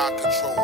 not control.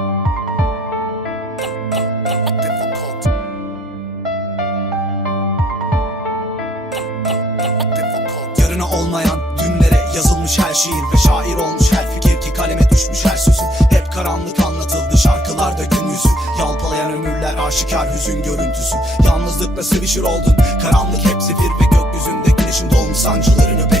Yarına olmayan dünlere yazılmış her şiir Ve şair olmuş her fikir ki kaleme düşmüş her sözü. Hep karanlık anlatıldı şarkılarda gün yüzü. Yalpalayan ömürler aşikar hüzün görüntüsü. Yalnızlıkla sevişir oldun Karanlık hep zifir ve gökyüzünde güneşin doğum sancılarını bekledin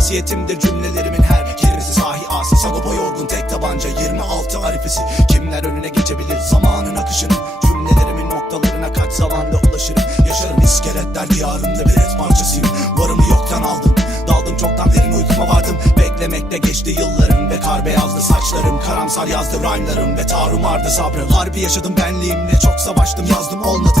Vasiyetimdir cümlelerimin her kelimesi sahi asi. Sagopa yorgun tek tabanca 26 arifesi. Kimler önüne geçebilir zamanın akışını? Cümlelerimin noktalarına kaç zamanda ulaşırım? Yaşarım iskeletler diyarında bir et parçasıyım. Varımı yoktan aldım Daldım çoktan derin uykuma vardım. Beklemekte geçti yıllarım ve kar beyazdı. Saçlarım Karamsar yazdı rhyme'larım ve tarumardı sabrım Harbi yaşadım benliğimle çok savaştım yazdım olmadı.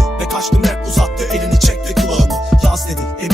Ve kaçtım rap uzattı elini çekti kulağımı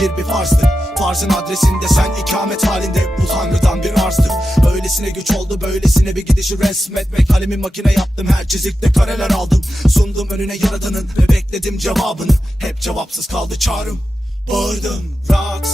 Emir bir farzdır. Farzın adresinde sen ikamet halinde Bu tanrıdan bir arzdır. Öylesine güç oldu böylesine bir gidişi resmetmek. Kalemi makine yaptım her çizikte kareler aldım. Sundum önüne yaradanın ve bekledim cevabını. Hep cevapsız kaldı çağrım. Bağırdım raks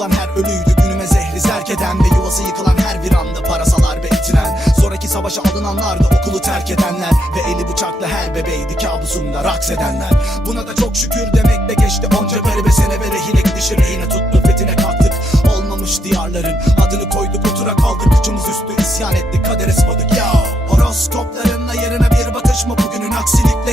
Konulan her ölüydü günüme zehri. Zerk eden Ve yuvası yıkılan her bir anda parasalar ve itilen Sonraki savaşa alınanlar da okulu terk edenler. Ve eli bıçaklı her bebeydi kabusunda raks edenler. Buna da çok şükür demekle geçti onca garip sene ve rehine gidişi. Rehine tuttu fethine kalktık Olmamış diyarların. Adını koyduk otura kaldık Kıçımız üstü isyan ettik kadere sıvadık ya Horoskoplarınla yerine bir bakış mı? Bugünün aksilikle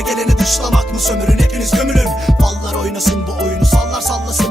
geleni dışlamak mı? Sömürün hepiniz gömülün. Ballar oynasın bu oyunu sallar sallasın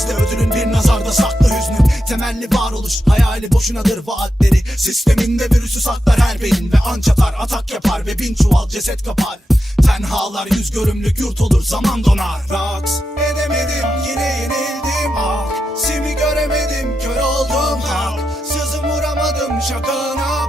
gizli ödülün bir nazarda saklı hüznün Temelli varoluş hayali boşunadır vaatleri. Sisteminde virüsü saklar her beyin ve ançatar Atak yapar ve bin çuval ceset kapar. Tenhalar yüz görümlük yurt olur zaman donar. Raks edemedim yine yenildim. Ah Simi göremedim kör oldum. Hak Sızım vuramadım şakana